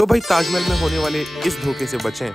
तो भाई ताजमहल में होने वाले इस धोखे से बचें।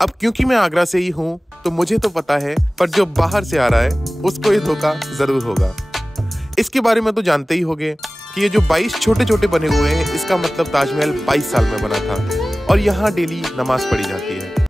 अब क्योंकि मैं आगरा से ही हूँ तो मुझे तो पता है, पर जो बाहर से आ रहा है, उसको ये धोखा ज़रूर होगा। इसके बारे में तो जानते ही होंगे कि ये जो 22 छोटे छोटे बने हुए हैं, इसका मतलब ताजमहल 22 साल में बना था, और यहाँ डेली नमाज़ पढ़ी जाती है।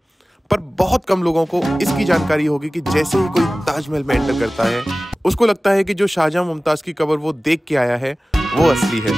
पर बहुत कम लोगों को इसकी जानकारी होगी कि जैसे ही कोई ताजमहल में एंटर करता है, उसको लगता है कि जो शाहजहां मुमताज़ की कबर वो देख के आया है, वो असली है।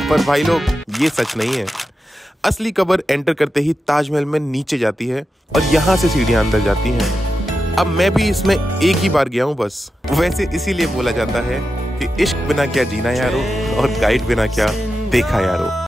पर भाई लोग, ये सच नहीं है। असली कबर एंटर करते ही ताजमहल में नीचे जाती है और यहाँ से सीढ़ियाँ अंदर जाती हैं। अब मैं भी इसमें एक ही बार गया हूँ बस। वैसे इसीलिए बोला जाता है कि इश्क बिना क्या जीना यारो और गाइड बिना क्या देखा यारो।